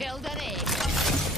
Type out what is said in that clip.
Kill the egg.